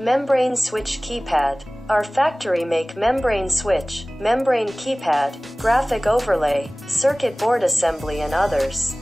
Membrane switch keypad. Our factory make membrane switch, membrane keypad, graphic overlay, circuit board assembly and others.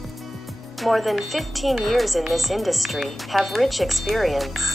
More than 15 years in this industry, have rich experience.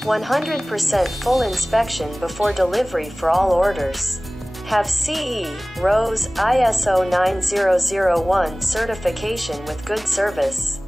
100% full inspection before delivery for all orders. Have CE, RoHS, ISO 9001 certification with good service.